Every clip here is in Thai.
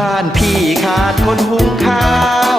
้านพี่ขาดคนหุงข้าว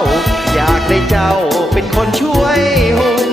อยากได้เจ้าเป็นคนช่วยหุง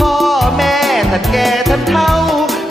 พ่อแม่ท่านแก่ท่านเฒ่า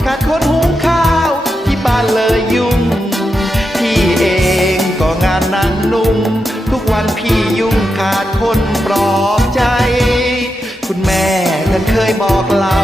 ขาดคนหุงข้าว ที่บ้านเลยยุ่งพี่เองก็งานนั่งนุ่มทุกวันพี่ยุ่งขาดคนปลอบใจ คุณแม่ท่านเคยบอกเรา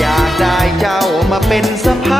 อยากได้เจ้ามาเป็นสะพา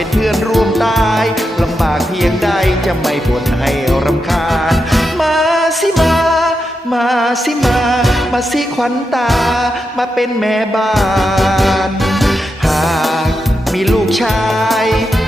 เป็นเพื่อนร่วมตายลำบากเพียงใดจะไม่บ่นให้รำคาญ มาสิมา มาสิมา มาสิขวัญตา มาเป็นแม่บ้าน หากมีลูกชาย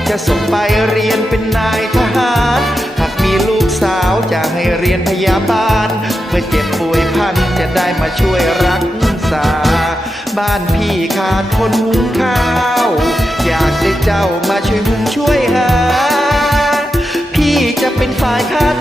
จะส่งไปเรียนเป็นนายทหาร หากมีลูกสาวจะให้เรียนพยาบาล เมื่อเจ็บป่วยพันจะได้มาช่วยรักษา บ้านพี่ขาดคนหุงข้าว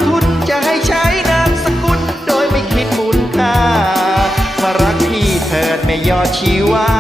ทุนจะให้ใช้นามสกุลโดยไม่คิดมูลค่ามารักพี่เถิดไม่ยอดชีวา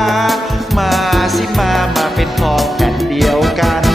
มาสิมามาเป็นพองแผ่นเดียวกัน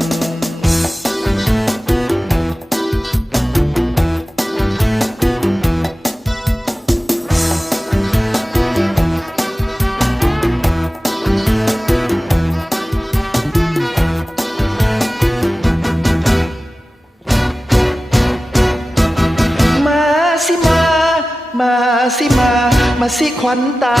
สิมา มาสิขวัญตา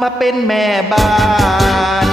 มาเป็นแม่บ้าน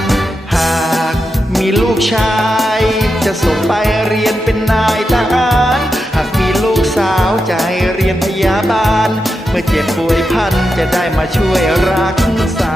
หากมีลูกชาย จะส่งไปเรียนเป็นนายทหาร หากมีลูกสาวจะให้เรียนพยาบาล เมื่อเจ็บป่วยพันจะได้มาช่วยรักษา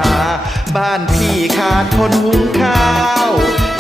บ้านพี่ขาดคนหุงข้าว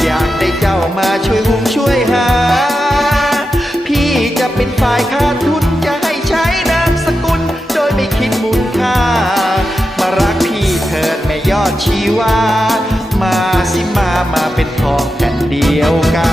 อยากได้เจ้ามาช่วยหุงช่วยหา พี่จะเป็นฝ่ายขาดทุน ว่า มาสิมามาเป็นทองแผ่นเดียวกัน